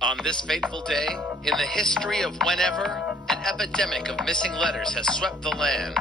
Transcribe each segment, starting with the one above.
On this fateful day, in the history of whenever, an epidemic of missing letters has swept the land.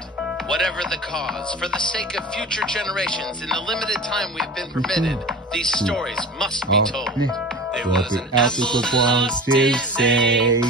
Whatever the cause, for the sake of future generations, in the limited time we've been permitted, these stories must be told. There was an apple that was to say.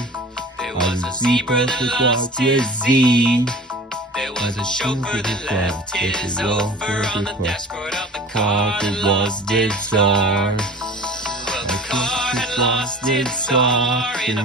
There was a zebra that walked with Z. There was a chauffeur that left his over on the dashboard of the car that was the czar. Car had lost its in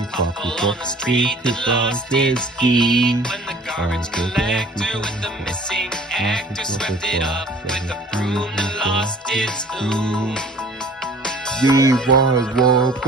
the street lost its key. When the garbage collector with the missing actor swept it up with a broom that lost its ooh. We was walk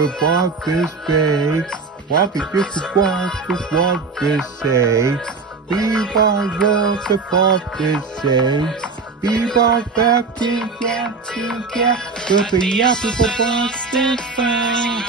this face. Walk against the walk with what this says. We was walk about this face. We was back to get to get. But the Alphabet Lost and Found.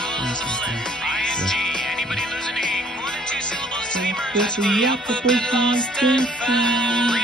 Anybody listening? More than two syllables to the word. But the Alphabet Lost and Found.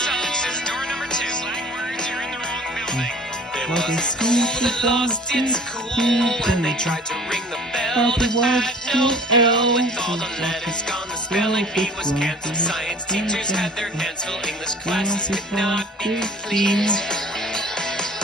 Silences, door number two. Slang words, you're in the wrong building. There Like a was a school that lost its cool when they tried to ring the bell that had no L. With all the letters gone, the spelling bee was canceled. Science teachers had their hands full. English classes could not be pleased.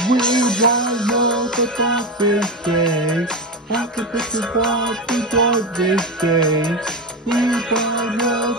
We was walk about this face. Walk against the walk with what this. We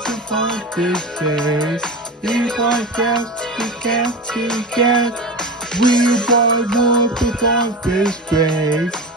about this face. We was get to get to get. We was walk about this face. Walk against the walk with what this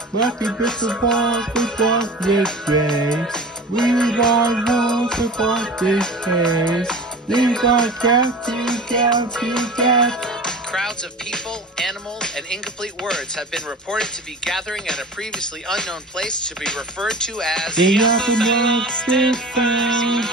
face. We was walk about this face. We was get to get to get. Crowds of people, animals, and incomplete words have been reported to be gathering at a previously unknown place to be referred to as The apple makes it found.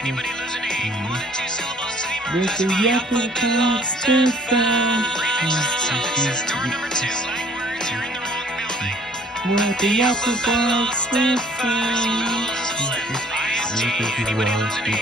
Anybody listening? More than two syllables to the With the apple makes it found. Silences, door number two. With the apple two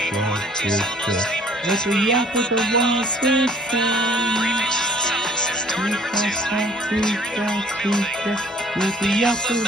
syllables to the. With the apple the to get. With the apple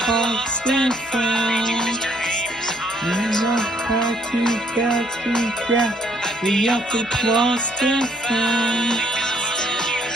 to get. The apple makes it found.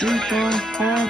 We don't have